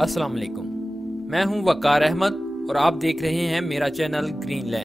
अस्सलाम वालेकुम मैं हूँ वकार अहमद और आप देख रहे हैं मेरा चैनल ग्रीन लैंड।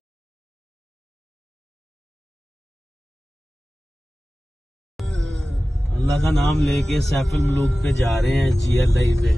अल्लाह का नाम लेके सैफुल मलूक पे जा रहे हैं जी एल आई पे।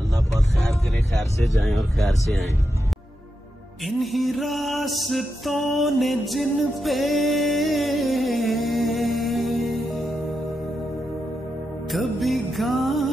अल्लाह पाक खैर करे खैर से जाएँ और खैर से आएँ। इन्हीं रास्तों ने जिन पे कभी गामजन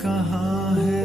कहाँ है?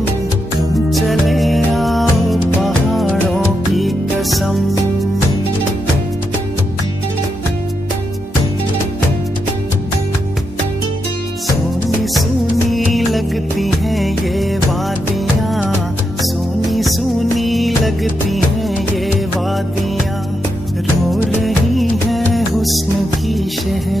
लगती हैं ये वादियाँ। सोनी सोनी लगती हैं ये वादियाँ। रो रही हैं हुस्न की शहजादियाँ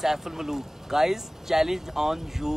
Saiful Malook guys challenge on you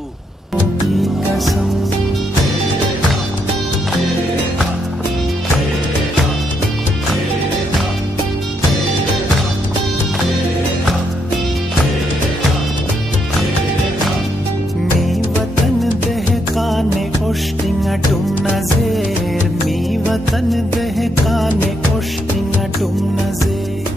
वतन दहकाने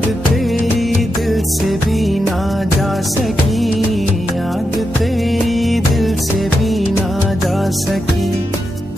याद तेरी दिल से भी ना जा सकी। याद तेरी दिल से भी ना जा सकी।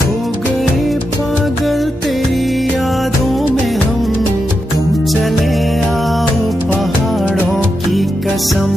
हो गए पागल तेरी यादों में हम। तुम चले आओ पहाड़ों की कसम।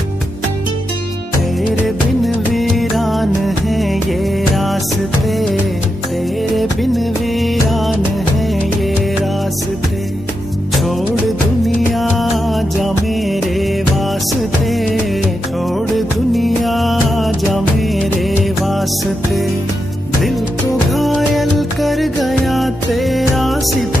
si te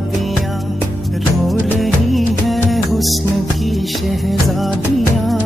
शहजादियाँ रो रही हैं हुस्न की शहजादियाँ।